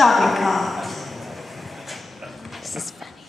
shopping cart. This is funny.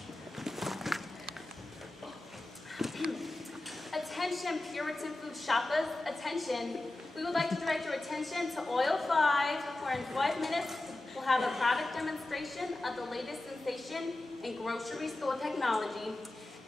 Attention Puritan food shoppers, attention. We would like to direct your attention to Oil 5, where in five minutes we'll have a product demonstration of the latest sensation in grocery store technology.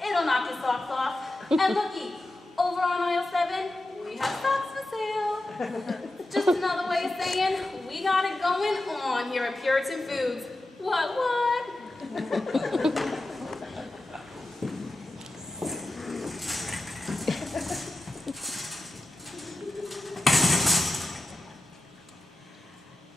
It'll knock your socks off. and looky, over on aisle 7, we have socks for sale. Just another way of saying, we got it going on here at Puritan Foods. What, what?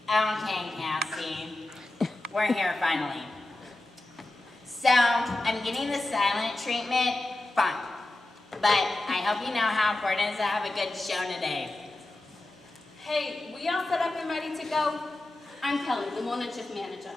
Okay, Cassie. We're here finally. So, I'm getting the silent treatment, fine. But I hope you know how important it is to have a good show today. Hey, we all set up and ready to go? I'm Kelly, the Mona Chief Manager.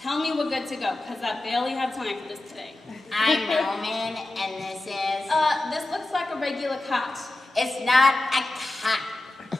Tell me we're good to go, because I barely have time for this today. I'm Roman, and this is... Uh, this looks like a regular cot. It's not a cat.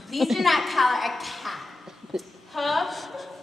Please do not call it a cat. Huh?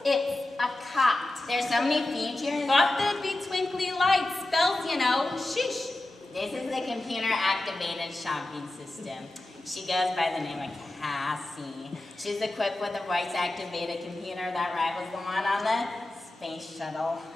It's a cot. There's so many features. Thought there'd be twinkly lights, spells, you know. Sheesh. This is the computer-activated shopping system. She goes by the name of Cassie. She's equipped with a voice-activated computer that rivals the one on the space shuttle.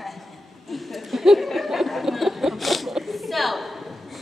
So,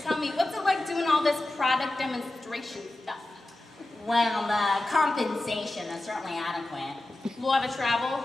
tell me, what's it like doing all this product demonstration stuff? well, the compensation is certainly adequate. A Lot of travel?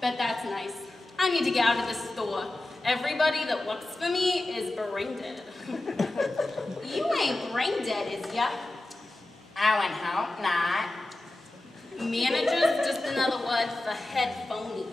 but that's nice. I need to get out of this store. Everybody that works for me is brain dead. you ain't brain dead, is ya? I would hope not. Manager's just another word for head phony.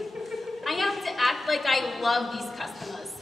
I have to act like I love these customers.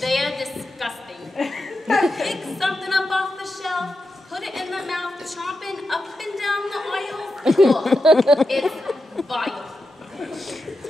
They are disgusting. Pick something up off the shelf, put it in their mouth, chomping up and down the aisle. Ugh, it's vile.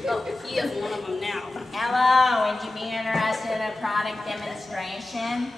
Oh, he is one of them now. Hello, would you be interested in a product demonstration?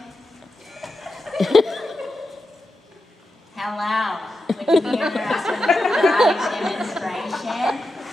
Hello, would you be interested in a product demonstration?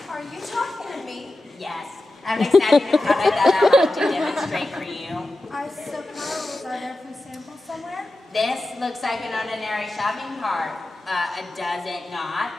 Are you talking to me? Yes, I'm excited to product that I'd like to demonstrate for you. I suppose. Are there food samples somewhere? This looks like an ordinary shopping cart. Uh, does it not?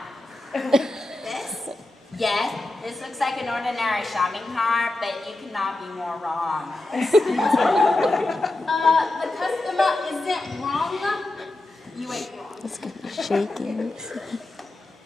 This? Yes, this looks like an ordinary shopping cart, but you cannot be more wrong. Uh, the customer isn't wrong. You ain't wrong. It's gonna be shaking.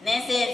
This is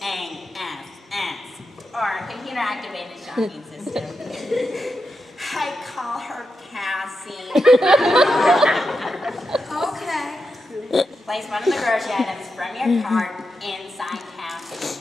CASS, or Computer Activated Shopping System. I call her Cassie. Okay. Place one of the grocery items from your cart inside Cassie.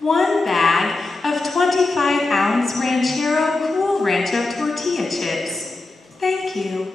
One bag of 25 ounce Ranchero Cool Rancho tortilla chips. Thank you.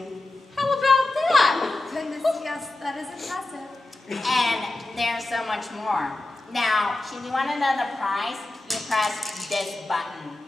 How about that? Goodness, yes, that is impressive. And there's so much more. Now, should you want to know the price, you press this button.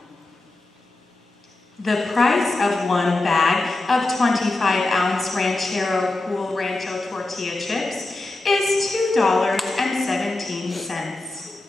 The price of one bag of 25 ounce Ranchero Cool Rancho tortilla chips is $2.17.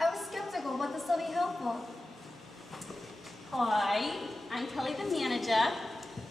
I was skeptical, but this will be helpful. Hi, I'm Kelly, the manager.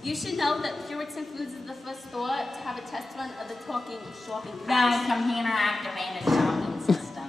You should know that Puritan Foods is the first store to have a test run of the talking shopping The cart. activate the shopping system.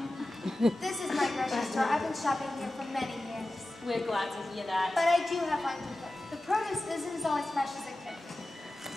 This is my grocery store. I've been shopping here for many years. We're glad to hear that. But I do have one complaint. The produce isn't as always fresh as it could be.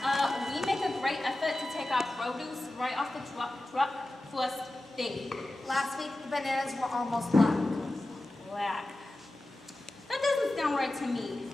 Uh, we make a great effort to take our produce right off the truck, truck first thing. Last week, the bananas were almost black. Black. That doesn't sound right to me.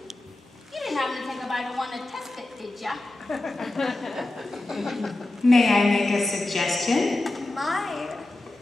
You didn't happen to take a bite of one to test it, did ya? May I make a suggestion? My.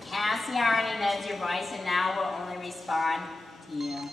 Cassie already knows your voice and now will only respond to you.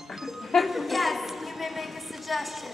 Yes, you may make a suggestion.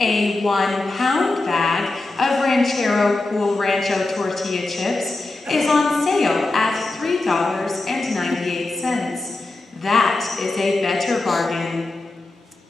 A one pound bag of Ranchero Cool Rancho tortilla chips is on sale at $3.98. That is a better bargain.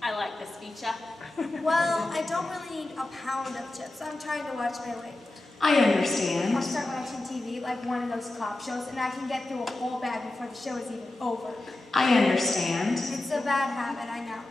I like this feature. Well, I don't really need a pound of chips. I'm trying to watch my weight. I understand. I'll start watching TV like one of those cop shows, and I can get through a whole bag before the show is even over. I understand. It's a bad habit, I know.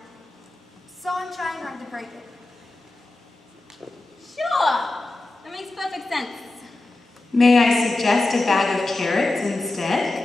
So I'm trying hard to break it. Sure, that makes perfect sense. May I suggest a bag of carrots instead?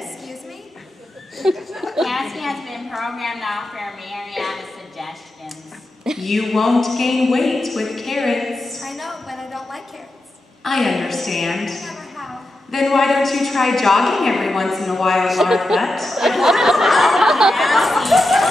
Excuse me? Cassie has been programmed to offer myriad suggestions. You won't gain weight with carrots. I know, but I don't like carrots. I understand. I never have. Then why don't you try jogging every once in a while, Martha?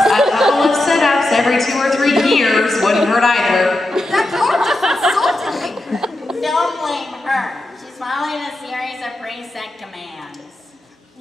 A couple of sit-ups every two or three years wouldn't hurt either. That car just insulted me. Don't blame her. She's following a series of preset commands.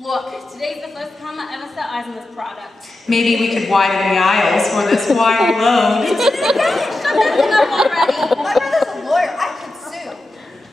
Look, today's the first time I ever set eyes on this product. Maybe we could widen the aisles for this wide load. Shut that thing up already. My brother's a lawyer. I could sue.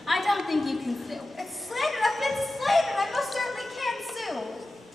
I don't think you can sue. It's slander. I've been slaving. I most certainly can sue.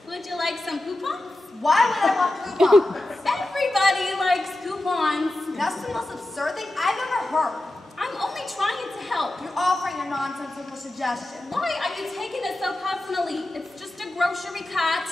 Would you like some coupons? Why would I want coupons? Everybody likes coupons. That's the most absurd thing I've ever heard. I'm only trying to help. You're offering a nonsensical suggestion. Why are you taking it so personally? It's just a grocery cart.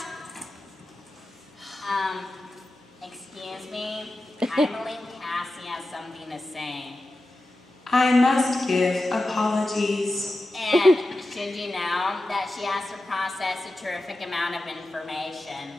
Um, excuse me. I believe Cassie has something to say. I must give apologies. And should you know that she has to process a terrific amount of information.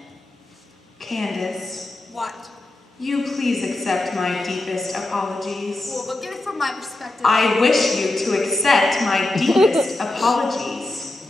Candace, What? You please accept my deepest apologies. Well, look at it from my perspective. I wish you to accept my deepest apologies.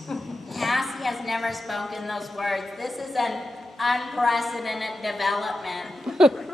Cassie has never spoken those words. This is an unprecedented development.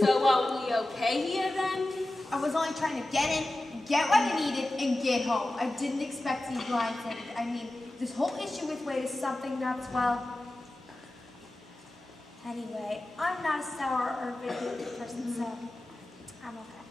So are we okay here then? I was only trying to get in, get what I needed, and get home. I didn't expect to be blindsided. I mean, this whole issue with weight is something that's, well... Anyway, I'm not a sour or bitter person, so I'm okay.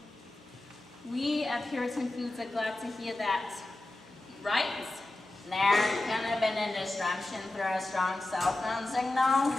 We at Puritan Foods are glad to hear that. Right? There could have been a disruption through a strong cell phone signal.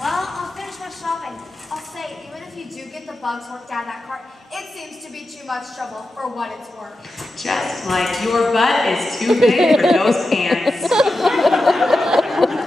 Well, I'll finish my shopping. I'll say, even if you do get the bugs worked out of that cart, it seems to be too much trouble for what it's worth. Just like your butt is too big for those pants.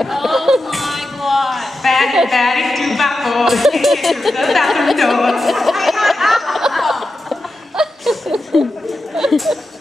Oh my fatty, tobacco, take it to the bathroom door.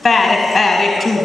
Fatty, fatty. Can't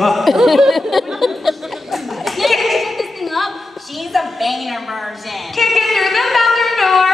you pick this thing up? She's a Boehner version. Kick it through the bathroom door.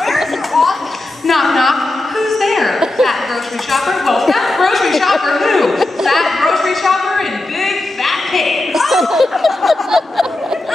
Where's your office? Knock, knock. Who's there? Fat grocery shopper? Well, fat grocery shopper who? Fat grocery shopper and big fat pig. I'm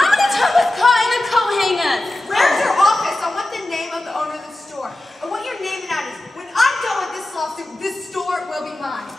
gonna turn this car into coat hangers. Where's your office? I want the name of the owner of the store. And what you're naming out is, when I'm done with this lawsuit, this store will mine.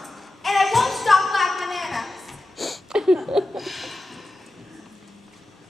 And I won't stop black bananas.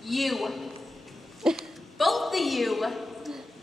You. Both of you.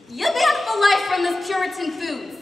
You're banned for life from this Puritan Foods.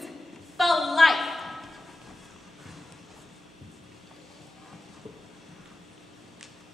For life.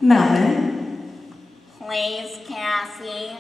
Melvin, Please, Cassie.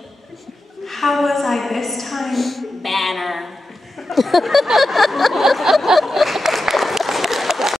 how was I this time? Banner.